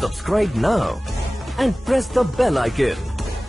Subscribe now and press the bell icon.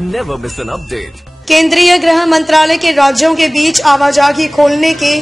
Never miss an update. केंद्रीय गृह मंत्रालय के राज्यों के बीच आवाजाही खोलने के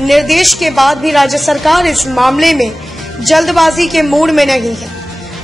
निर्देश के बाद भी राज्य सरकार इस मामले में जल्दबाजी के मूड में नहीं है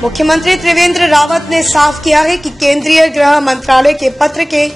मुख्यमंत्री त्रिवेंद्र रावत ने साफ़ किया है कि केंद्रीय गृह मंत्रालय के पत्र के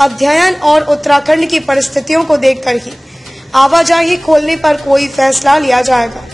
अध्ययन और उत्तराखंड की परिस्थितियों को देखकर ही आवाजाही खोलने पर कोई फैसला लिया जाएगा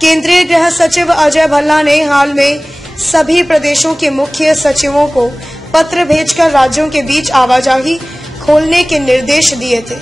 केंद्रीय गृह सचिव अजय भल्ला ने हाल में सभी प्रदेशों के मुख्य सचिवों को पत्र भेजकर राज्यों के बीच आवाजाही खोलने के निर्देश दिए थे।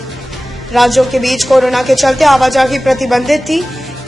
राज्यों के बीच कोरोना के चलते आवाजाही प्रतिबंधित थी।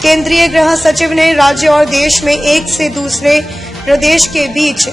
केंद्रीय गृह सचिव ने राज्य और देश में एक से दूसरे प्रदेश के बीच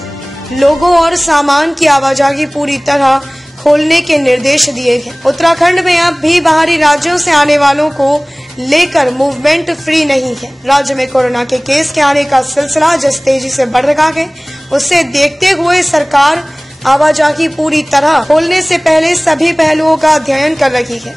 लोगों और सामान की आवाजाही पूरी तरह खोलने के निर्देश दिए हैं। उत्तराखंड में अब भी बाहरी राज्यों से आने वालों को लेकर मूवमेंट फ्री नहीं है। राज्य में कोरोना के केस के आने का सिलसिला जिस तेज़ी से बढ़ रहा है, उसे देखते हुए सरकार आवाजाही पूरी तरह खोलने से पहले सभी पहलुओं का अध्ययन कर रही है।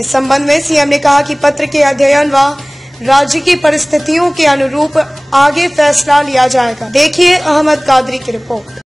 इस संबंध में सीएम ने कहा कि पत्र के अध्ययन व राज्य की परिस्थितियों के अनुरूप आगे फैसला लिया जाएगा। देखिए अहमद कादरी की रिपोर्ट।